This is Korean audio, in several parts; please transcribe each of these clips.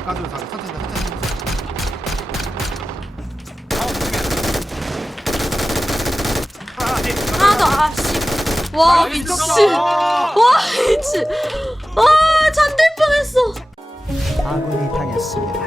백가드로 자. 천천히 천천히 하나 더. 아씨. 와 미친 와 미친 아 잔들 뻔했어. 아군이 당했습니다.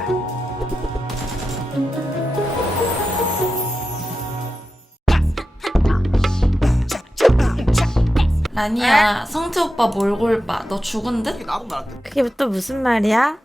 라니야. 성태 오빠 몰골 봐너 죽은 듯? 나도 말할게 그게 또 무슨 말이야?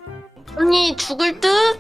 언니 죽을 듯?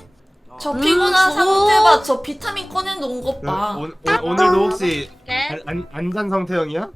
저 피곤한 음, 상태 봐 저 비타민 꺼내 놓은 것 봐 오, 오, 오늘도 혹시 안, 안, 안잔 성태형이야?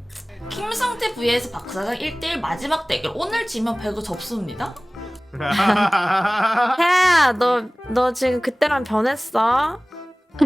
킴상태 vs 박사장 1대1 마지막 대결. 오늘 지면 배그 접수입니다. 태야 너 너 지금 그때랑 변했어?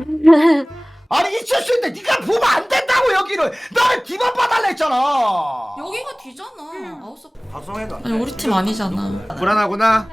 아니 있는데 네가 보면 안 된다고 여기를. 나를 뒤만 봐달라 했잖아. 여기가 뒤잖아. 아웃서 박성혜가 아니 우리 팀 아니잖아. 불안하구나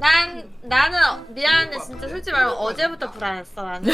난 나는 미안한데 진짜 솔직히 말하면 어제부터 불안했어 나는.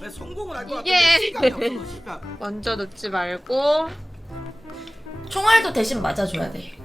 왜 성공을 할것 이게- 같은데 시간이 시간. 먼저 놓지 말고. 총알도 대신 맞아줘야 돼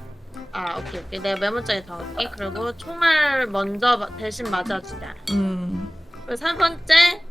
아 오케이 오케이 내가 메모장에 적을게. 그리고 총알 먼저 마- 대신 맞아주자. 음, 그리고 세 번째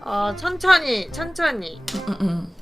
어 천천히 천천히 음, 음.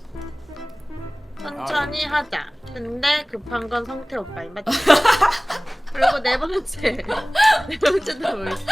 천천히 하자. 근데 급한 건 성태 오빠인 맞지? 그리고 네 번째 네 번째도 뭐 있어?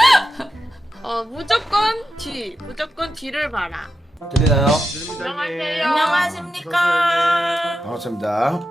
어 무조건 뒤 무조건 뒤를 봐라. 들리나요? 안녕하세요 안녕하십니까 반갑습니다.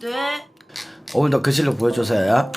네 오늘도 그 실력 보여줘서야.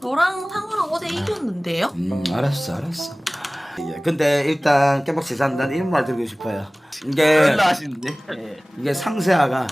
너랑 상우랑 어제 이겼는데요? 음 알았어 알았어. 예, 근데 일단 깨박씨 산단 이런 말 드리고 싶어요. 이게 하시는데? 이게 상세아가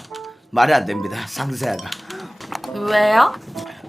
말이 안 됩니다. 상세아가 왜요?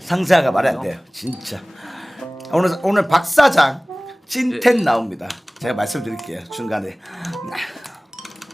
상세아가 말이 안 돼요. 진짜 오늘 오늘 박 사장 찐텐 예. 나옵니다. 제가 말씀드릴게요 중간에.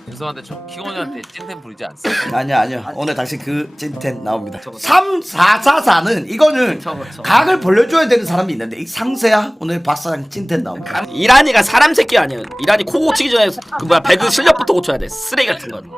죄송한데 저 키곤이한테 찐텐 부리지 않습니다. 아니야 아니야 오늘 다시 그 찐텐 나옵니다 3, 4, 4, 4는 이거는 저거, 저거. 각을 벌려줘야 되는 사람이 있는데 이 상세야 오늘 박사장 찐텐 나옵니다 이란이가 사람 새끼 아니야. 이란이 코 고치기 전에 그 뭐야 배그 실력부터 고쳐야 돼. 쓰레기 같은 건.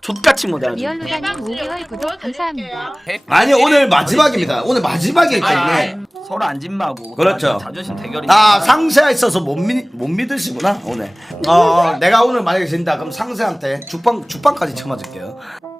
족같이 못해가지고. 리얼루다님 5개월 구독 감사합니다. 아니 오늘 마지막입니다 오늘 마지막이기 때문에 서로 안 진마고. 그렇죠. 자존심 대결이. 아 상세야 있어서 못, 믿, 못 믿으시구나 오늘 어 내가 오늘 만약에 진다 그럼 상 세한테 죽방, 죽방까지 쳐맞을게요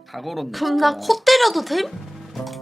각오로. 그럼 나 코 때려도 됨?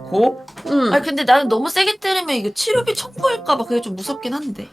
코? 응. 아니 근데 나는 너무 세게 때리면 이게 치료비 청구할까봐 그게 좀 무섭긴 한데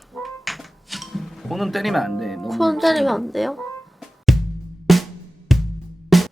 코는 때리면 안 돼. 너무 폰 때리면 안 돼요?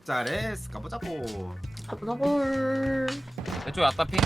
짜레스 가보자고 가보자 볼. 내쪽 왔다 핑.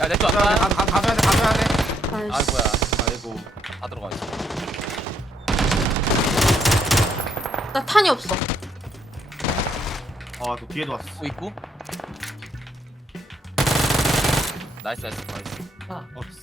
야내쪽 가져야 돼 왔다. 가- 가- 가져야 돼 가져야 돼 아이고야. 아이고 다 들어가 있어. 나 탄이 없어. 아 또 뒤에도 왔어 또 있고. 나이스 나이스 나이스. 없어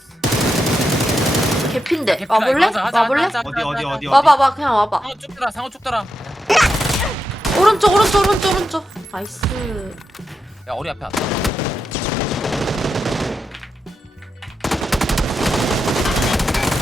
개핀데. 개피다. 와볼래? 하자, 하자, 와볼래? 하자, 하자, 어디 어디 하자, 어디 어디 와봐 와 그냥 와봐. 상어 쭉 들어 상어 쭉 들어. 오른쪽 오른쪽 오른쪽 오른쪽. 나이스. 야 어리 앞에 왔다.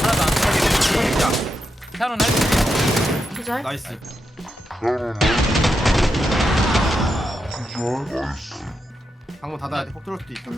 하나 더. 태아는 할 기절. 나이스 방문 닫아야 돼폭 들어올 수도 있어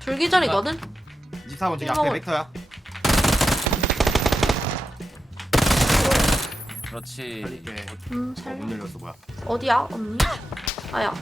줄기절이거든. 24번 저기 앞에 벡터야 그렇지. 이렇게 음, 어, 잘. 문 열렸어 뭐야 어디야 언니? 아야.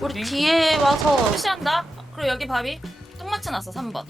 우리 띵. 뒤에 와서 푸시한다? 그리고 여기 밥이 똥 맞춰놨어 3번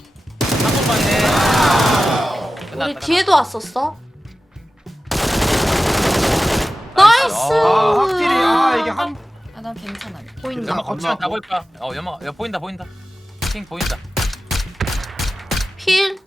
한번만이네. 우리 뒤에도 왔었어. 아, 나이스. 아 확실히 아 이게 한 아난 괜찮아 보인다. 연막 거치면 다 엄마, 보일 거야. 어 연막 야 보인다 보인다. 핑 보인다. 필.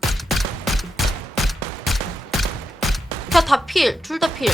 그냥 다 필. 둘 다 필.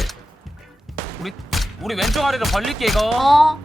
우리 우리 왼쪽 아래로 벌릴게 이거. 어.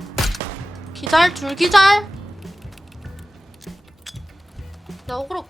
기절 둘 기절. 나 억울로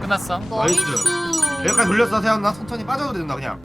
끝났어. 나이스. 여기까지 돌렸어 세웠나? 천천히 빠져도 된다 그냥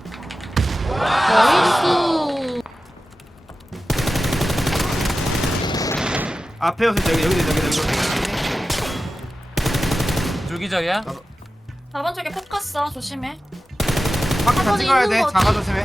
나이스. 앞에 오실 때 여기 여기 여기 여기. 줄기절이야? 4번 쪽에 폭 갔어 조심해. 바퀴 다 찍어야 돼. 자가 조심해.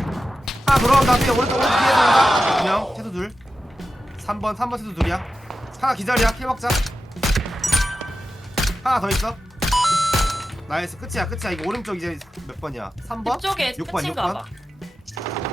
하나 돌아온다 뒤에 오른쪽 오른쪽 뒤에서 온다. 그냥 채도 둘. 3번 3번 채도 둘이야. 하나 기절이야. 킬 먹자. 하나 더 있어. 나이스. 끝이야 끝이야. 이거 오른쪽 이제 몇 번이야? 3번? 이쪽에 6번 끝인가 6번? 봐.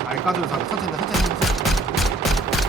알까도 자 천천히 천천히 천천히.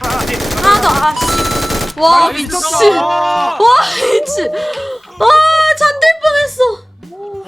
하나 네. 하나 더 아씨. 와 미친 와. 미친 와 잔들 뻔했어.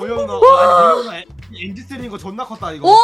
오영나? 아니 오영나? 엔지 쓰는 거 존나 컸다 이거. 와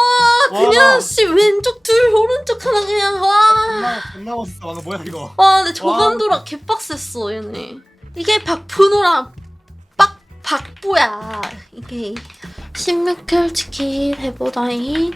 그냥 씨 왼쪽 둘 오른쪽 하나 그냥 와와 존나 멋있어 방금 뭐야 이거? 근데 저감도랑 개빡셌어 얘네. 이게 박분호랑 빡 박보야. 이게 16킬 치킨 해보다이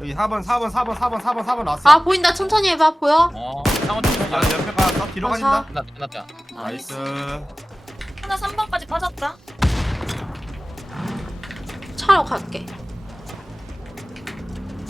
여기 4번 4번 4번 4번 4번 4번 나왔어 아 보인다 천천히 해봐 보여 어 상원 좀야 가. 옆에 가서 뒤로 아, 가진다 끝났다 끝났다. 나이스 하나 3번까지 빠졌다. 차로 갈게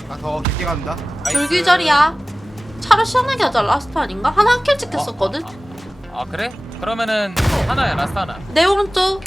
나 더 깊게 간다 나이스. 불기절이야 차로 시원하게 하자 라스트 아닌가? 하나 한 킬 찍혔었거든? 아 그래? 그러면은 하나야 라스트 하나. 내 오른쪽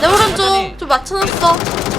내 오른쪽 좀 맞춰놨어.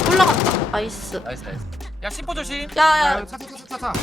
올라갔다. 나이스. 나이스 나이스. 야 10호 조심. 야야. 차차차차차.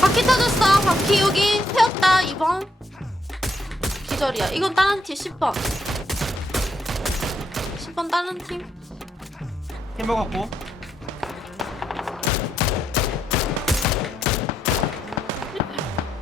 바퀴 터졌어. 바퀴 여기 태웠다 2번. 기절이야. 이건 다른 팀 10번. 10번 다른 팀. 힘 먹었고.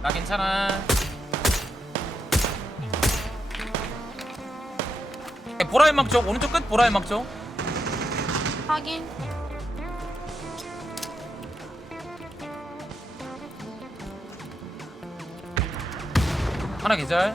나 괜찮아. 보라 연막 쪽 오른쪽 끝 보라 연막 쪽. 확인 하나 계절.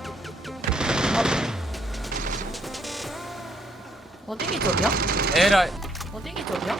어디 기절이야? 에라이 어디 기절이야?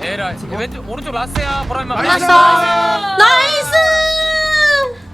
에라이 왼쪽 오른쪽 라스야 보라 연막. 나이스! 나이스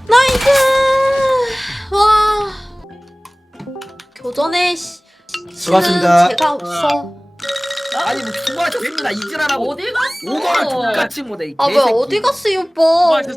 나이스 와 교전에 씨 수고하셨습니다. 제가 없어 아니 뭐 수고하셨습니다 이질하라고 어디 갔어? 오거랑 똑같이 못해 이아왜 개새끼. 어디 갔어 이 오빠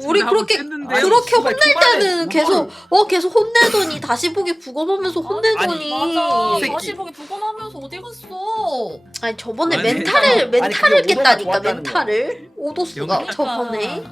우리 그렇게 깼는데. 그렇게 씨발, 혼낼 초반에 때는 못 계속 어 계속 혼내더니 다시 보기 부검하면서 혼내더니 맞아. 이 새끼. 다시 보기 부검하면서 어디 갔어? 아니 저번에 아니, 멘탈을 아니, 멘탈을 그게 깼다니까 좋았다는 멘탈을 오도수가 저번에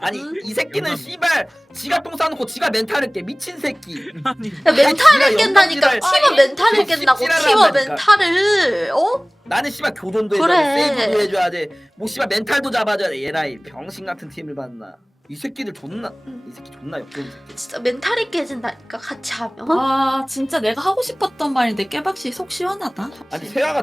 아니 이 새끼는 씨발 지가 똥 싸놓고 지가 멘탈을 깨 미친 새끼 야, 멘탈을 깬다니까 아, 멘탈을 예. 깬다고 한다니까. 멘탈을 어? 나는 씨발 그래. 해줘야 돼 세이브도 해줘야 돼뭐 씨발 멘탈도 잡아줘야 돼 얘라이 병신 같은 팀을 봤나 이 새끼들 존나 이 새끼 존나 역겨운 새끼 진짜 멘탈이 깨진다니까 같이 하면. 아 진짜 내가 하고 싶었던 말인데 깨박씨 속 시원하다. 아니 세아가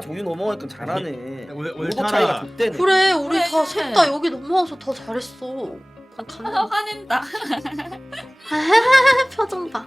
종유 넘어가니까 잘하네. 오늘 오늘 오도 차이가 좆대네. 그래 우리 그래. 다 셋 다 여기 넘어와서 더 잘했어. 아, 화낸다. 표정 봐.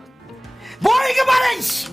뭘 그만해 이씨.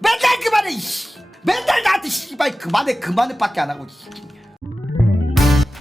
맨날 그만해 이씨. 맨날 나한테 씨발 그만해 그만해밖에 안 하고 이씨.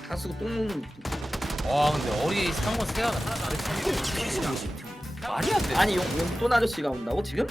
가수고 똥 먹는 느낌 와 근데 어리 상호 세아가 하나도 안 했어. 말이 안 돼. 아니 용, 용돈 아저씨가 온다고 지금?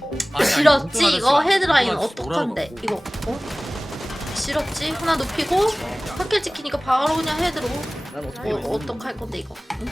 아니, 아니, 싫었지 용돈 이거 아저씨가 헤드라인 어떡한데. 이거 어? 싫었지 하나 눕히고 한킬 찍히니까 바로 그냥 헤드로 난 어떻게 어, 어, 어떡할 건데 이거 응?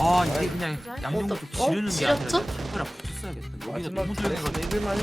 아 이게 그냥 양념 좀 어? 지르는 게 아니라 지렸죠? 카메라 붙였어야겠다. 여기가 마지막 너무 조용해가지고 레벨만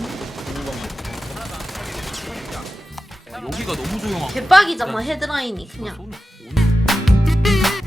여기가 너무 조용하고. 개빡이잖아 헤드라인이 그냥.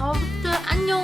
아무튼 안녕